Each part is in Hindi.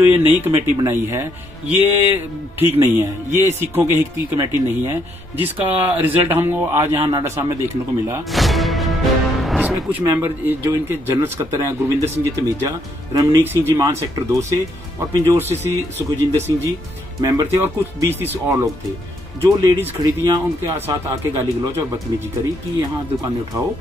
जो ये नई कमेटी बनाई है, ये ठीक नहीं है। ये सिखों के हित की कमेटी नहीं है, जिसका रिज़ल्ट हमको आज यहाँ नाडा साहब में देखने को मिला। जिसमें कुछ मेंबर, जो इनके जनरल सकत्तर हैं, गुरविंदर सिंह जी तमीजा, रमनीक सिंह जी मान सेक्टर दो से, और पिंजोर से सुखजिंदर सिंह जी मेंबर थे, और कुछ बीस तीस और लोग थे। जो लेडीज़ खड़ी थी उनके साथ आके गाली गलौज और बदतमीजी करी कि यहाँ दुकानें उठाओ।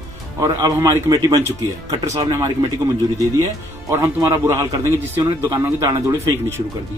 और अब हमारी कमेटी बन चुकी है। खट्टर साहब ने हमारी कमेटी को मंजूरी दे दी है और हम तुम्हारा बुरा हाल कर देंगे, जिससे उन्होंने दुकानों की दाना दौड़े फेंकनी शुरू कर दी।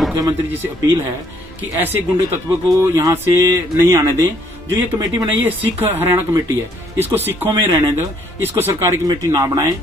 मुख्यमंत्री जी से अपील है कि ऐसे गुंडे तत्व को यहाँ से नहीं आने दें। जो ये कमेटी बनाई है, सिख हरियाणा कमेटी है। इसको सिखों में रहने दो, इसको सरकारी कमेटी ना बनाए।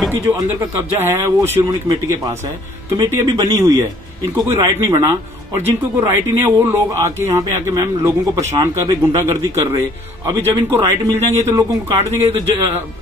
क्योंकि जो अंदर का कब्जा है, वो शिरोमणि कमेटी के पास है। कमेटी अभी बनी हुई है। इनको कोई राइट नहीं बना। और जिनको कोई राइट ही नहीं है, वो लोग आके यहाँ पे आके मैम लोगों को परेशान कर रहे, गुंडागर्दी कर रहे। अभी जब इनको राइट मिल जाएँगे तो लोगों को काट देंगे तो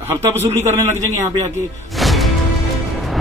हफ़्ता वसूली करने लग जाएँगे यहाँ पे आके।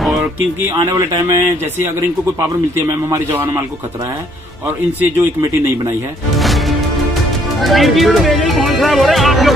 और क्योंकि आने वाले टाइम में जैसे अगर इनको कोई पावर मिलती है, मैम हमारे जवान माल को खतरा है, और इनसे जो एक कमेटी नहीं बनाई है। आप लोग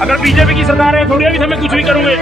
अगर बीजेपी की सरकार है, थोड़ी अभी हमें कुछ भी करूँगे।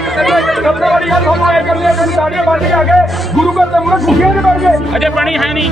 अजय पानी है नहीं।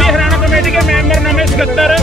हरियाणा कमेटी के मेंबर नमे सकत्तर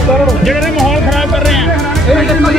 जिन्होंने माहौल खराब कर रहे हैं।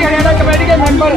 हरियाणा कमेटी के मेंबर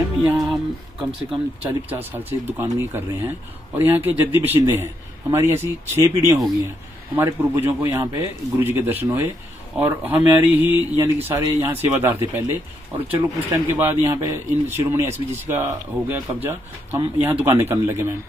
यहाँ हम कम से कम चालीस पचास साल से दुकान कर रहे हैं, और यहाँ के जद्दी बशिंदे हैं। हमारी ऐसी छह पीढ़ियाँ हो गई हैं। हमारे पूर्वजों को यहाँ पे गुरु जी के दर्शन हुए, और हमारी ही, यानी कि सारे यहाँ सेवादार थे पहले। और चलो, कुछ टाइम के बाद यहाँ पे इन शिरोमणि एसपीजीसी का हो गया कब्जा, हम यहाँ दुकानें करने लगे मैम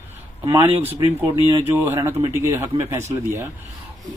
मानयोग सुप्रीम कोर्ट ने जो हरियाणा कमेटी के हक में फैसला दिया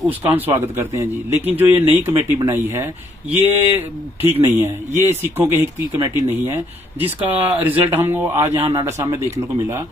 उसका हम स्वागत करते हैं जी। लेकिन जो ये नई कमेटी बनाई है, ये ठीक नहीं है। ये सिखों के हित की कमेटी नहीं है, जिसका रिज़ल्ट हमको आज यहाँ नाडा साहब में देखने को मिला।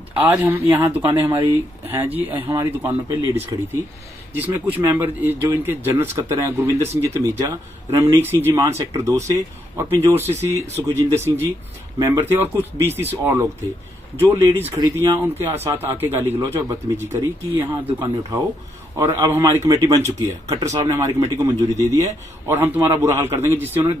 आज हम यहाँ दुकानें हमारी हैं जी, हमारी दुकानों पे लेडीज़ खड़ी थी, जिसमें कुछ मेंबर जो इनके जनरल सकत्तर हैं, गुरविंदर सिंह जी तमीजा, रमनीक सिंह जी मान सेक्टर दो से, और पिंजोर से सी सुखजिंदर सिंह जी मेंबर थे, और कुछ बीस तीस और लोग थे। जो लेडीज़ खड़ी थी यहाँ, उनके साथ आके गाली गलौच और बदतमीजी करी कि यहाँ दुकानें उठाओ। और अब हमारी कमेटी बन चुकी है। खट्टर साहब ने हमारी कमेटी को मंजूरी दे दी है और हम तुम्हारा बुरा हाल कर देंगे, जिससे उन्होंने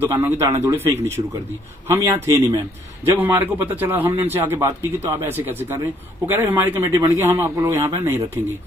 दुकानों की दाना दौड़े फेंकनी शुरू कर दी। हम यहाँ थे नहीं, मैम। जब हमारे को पता चला, हमने उनसे आगे बात की कि तो आप ऐसे कैसे कर रहे हैं? वो कह रहे हैं, हमारी कमेटी बन गई, हम आपको लोग यहाँ पे नहीं रखेंगे।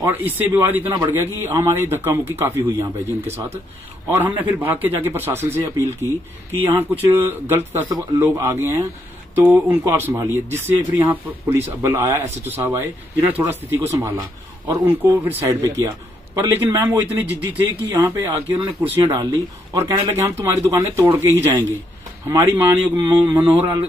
और इससे विवाद इतना बढ़ गया कि हमारी धक्का मुक्की काफ़ी हुई यहाँ पे जी उनके साथ। और हमने फिर भाग के जाके प्रशासन से अपील की कि यहाँ कुछ गलत तत्व लोग आ गए हैं। तो उनको आप संभालिए। जिससे फिर यहाँ पुलिस बल आया एस एच ओ साहब आए, जिन्होंने थोड़ा स्थिति को संभाला और उनको फिर साइड पे किया। पर लेकिन मैम वो इतनी जिद्दी थे कि यहाँ पे आके उन्होंने कुर्सियाँ डाल ली और कहने लगे, हम तुम्हारी दुकानें तोड़ के ही जाएँगे। हमारी मानयोग मनोहर लाल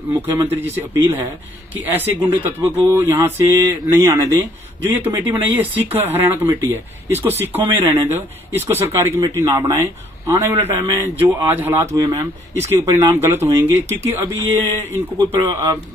मुख्यमंत्री जी से अपील है कि ऐसे गुंडे तत्व को यहाँ से नहीं आने दें। जो ये कमेटी बनाई है, सिख हरियाणा कमेटी है। इसको सिखों में रहने दो, इसको सरकारी कमेटी ना बनाए। आने वाले टाइम में जो आज हालात हुए मैम, इसके परिणाम गलत होंगे क्योंकि अभी ये इनको कोई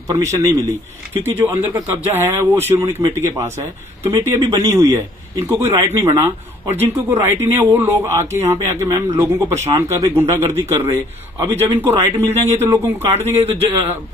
परमिशन नहीं मिली। क्योंकि जो अंदर का कब्जा है, वो शिरोमणि कमेटी के पास है। कमेटी अभी बनी हुई है। इनको कोई राइट नहीं बना। और जिनको कोई राइट ही नहीं है, वो लोग आके यहाँ पे आके मैम लोगों को परेशान कर रहे, गुंडागर्दी कर रहे। अभी जब इनको राइट मिल जाएँगे तो लोगों को काट देंगे तो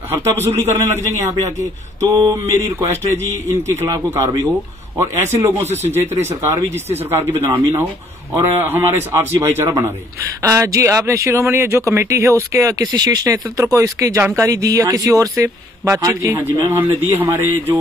हफ़्ता वसूली करने लग जाएँगे यहाँ पे आके। तो मेरी रिक्वेस्ट है जी, इनके खिलाफ कोई कार्रवाई हो। और ऐसे लोगों से संचेत रहे सरकार भी जिससे सरकार की बदनामी ना हो और हमारे आपसी भाईचारा बना रहे। जी आपने शिरोमणि जो कमेटी है उसके किसी शीर्ष नेतृत्व को इसकी जानकारी दी या हाँ किसी और से बातचीत हाँ की? हाँ जी मैम हमने दी हमारे जो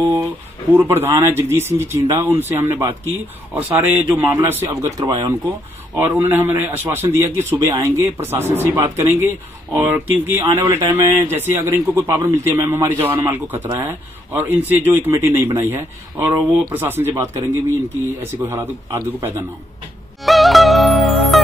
पूर्व प्रधान है जगदीश सिंह जी चिंडा उनसे हमने बात की और सारे जो मामला से अवगत करवाया उनको और उन्होंने हमें आश्वासन दिया कि सुबह आएँगे प्रशासन से बात करेंगे और क्योंकि आने वाले टाइम में जैसे अगर इनको कोई पावर मिलती है मैम हमारे जवान माल को खतरा है और इनसे जो एक कमेटी नहीं बनाई है और वो प्रशासन से बात करेंगे भी इनकी ऐसे कोई हालात आगे को पैदा ना हो।